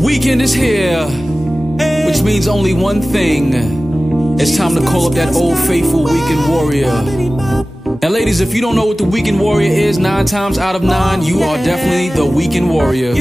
Weekend is here, which means only one thing. It's time to call up that old faithful weekend warrior. Now, ladies, if you don't know what the weekend warrior is, nine times out of nine, you are definitely the weekend warrior.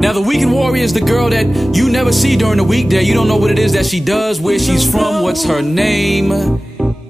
Now, the weekend warrior is the girl that you never see during the weekday. You don't know what it is that she does, where she's from, what's her name.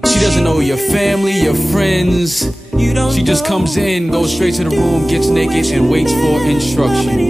She doesn't know your family, your friends. She just comes in, goes straight to the room, gets naked, and waits for instructions.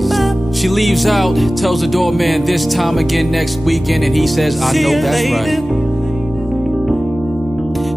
Leaves out, tells the doorman this time again next weekend, and he says, I know that's right.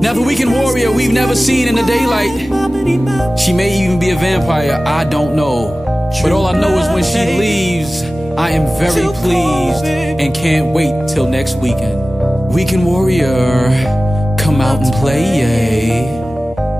Now, the weekend warrior we've never seen in the daylight. She may even be a vampire, I don't know. But all I know is when she leaves, I am very pleased and can't wait till next weekend. Weekend warrior, come out and play, yay.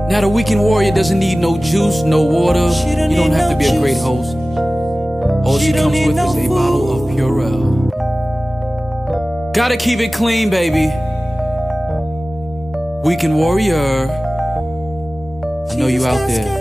Now, the weekend warrior doesn't need no juice, no water. You don't have to be a great host. All she comes with is a bottle of Purell. Gotta keep it clean, baby. Weekend warrior. I know you out there.